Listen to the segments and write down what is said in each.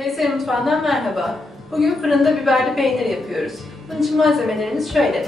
KSR Mutfağı'ndan merhaba. Bugün fırında biberli peynir yapıyoruz. Bunun için malzemelerimiz şöyle.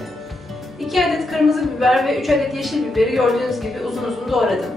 2 adet kırmızı biber ve 3 adet yeşil biberi gördüğünüz gibi uzun uzun doğradım.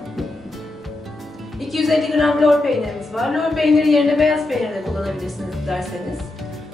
250 gram lor peynirimiz var. Lor peyniri yerine beyaz peynir de kullanabilirsiniz derseniz.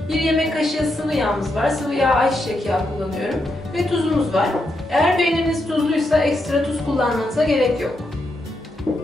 1 yemek kaşığı sıvı yağımız var. Sıvı yağ ayçiçek yağı kullanıyorum. Ve tuzumuz var. Eğer peyniriniz tuzluysa ekstra tuz kullanmanıza gerek yok.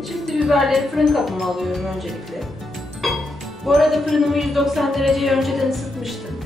Şimdi biberleri fırın kabıma alıyorum öncelikle. Bu arada fırınımı 190 dereceye önceden ısıtmıştım.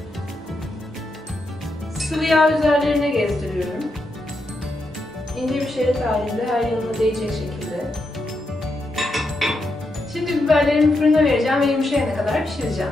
Sıvı yağ üzerlerine gezdiriyorum. İnce bir şerit halinde her yanına değecek şekilde. Şimdi biberlerimi fırına vereceğim ve yumuşayana kadar pişireceğim.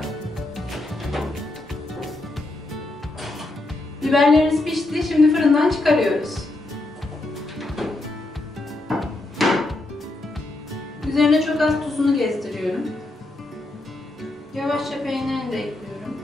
Biberlerimiz pişti. Şimdi fırından çıkarıyoruz. Üzerine çok az tuzunu gezdiriyorum. Yavaşça peynirini de ekliyorum.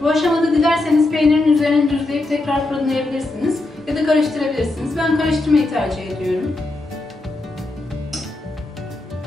Bu aşamada dilerseniz peynirin üzerini düzleyip tekrar fırınlayabilirsiniz ya da karıştırabilirsiniz. Ben karıştırmayı tercih ediyorum.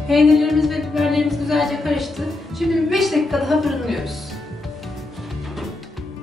Peynirlerimiz ve biberlerimiz güzelce karıştı. Şimdi bir 5 dakika daha fırınlıyoruz.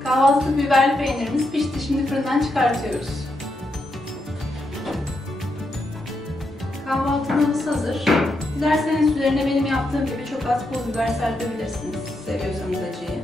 Kahvaltılık biberli peynirimiz pişti. Şimdi fırından çıkartıyoruz. Kahvaltımız hazır. Dilerseniz üzerine benim yaptığım gibi çok az pul biber serpebilirsiniz. Seviyorsanız acıyı.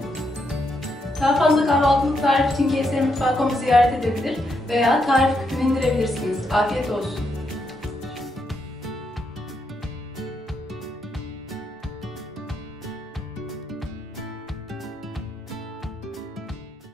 Daha fazla kahvaltılık tarif için KSR Mutfağı.com'u ziyaret edebilir veya tarif küpünü indirebilirsiniz. Afiyet olsun.